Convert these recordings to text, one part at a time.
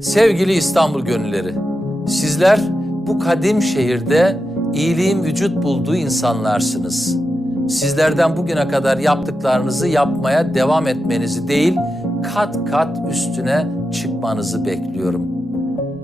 Sevgili İstanbul gönülleri, sizler bu kadim şehirde iyiliğin vücut bulduğu insanlarsınız. Sizlerden bugüne kadar yaptıklarınızı yapmaya devam etmenizi değil, kat kat üstüne çıkmanızı bekliyorum.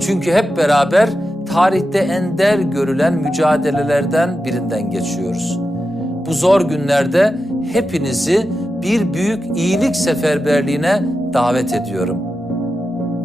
Çünkü hep beraber tarihte ender görülen mücadelelerden birinden geçiyoruz. Bu zor günlerde hepinizi bir büyük iyilik seferberliğine davet ediyorum.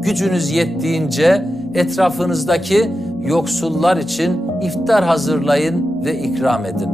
Gücünüz yettiğince etrafınızdaki yoksullar için iftar hazırlayın ve ikram edin.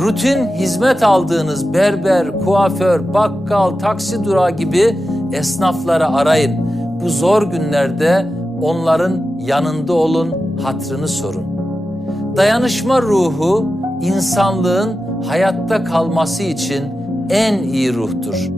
Rutin hizmet aldığınız berber, kuaför, bakkal, taksi durağı gibi esnafları arayın. Bu zor günlerde onların yanında olun, hatrını sorun. Dayanışma ruhu insanlığın hayatta kalması için en iyi ruhtur.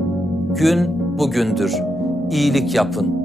Gün bugündür. İyilik yapın.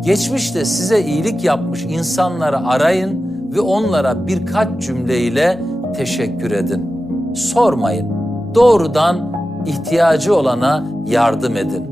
Geçmişte size iyilik yapmış insanları arayın ve onlara birkaç cümleyle teşekkür edin. Sormayın. Doğrudan ihtiyacı olana yardım edin.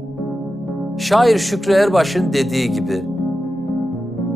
Şair Şükrü Erbaş'ın dediği gibi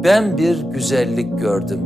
ben bir güzellik gördüm.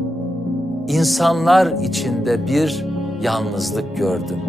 İnsanlar içinde bir yalnızlık gördüm.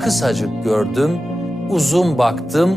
Kısacık gördüm, uzun baktım,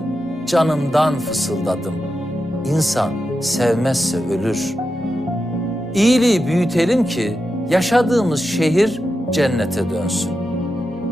canımdan fısıldadım. İnsan sevmezse ölür. İyiliği büyütelim ki yaşadığımız şehir cennete dönsün.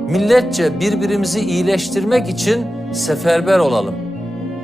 Milletçe birbirimizi iyileştirmek için seferber olalım.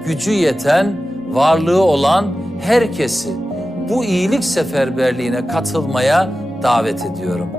Gücü yeten, varlığı olan herkesi bu iyilik seferberliğine katılmaya davet ediyorum.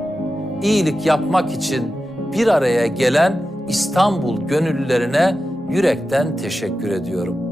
İyilik yapmak için bir araya gelen İstanbul gönüllülerine yürekten teşekkür ediyorum.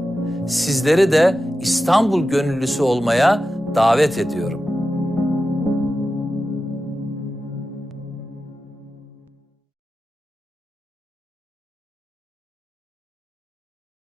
Sizleri de İstanbul gönüllüsü olmaya davet ediyorum.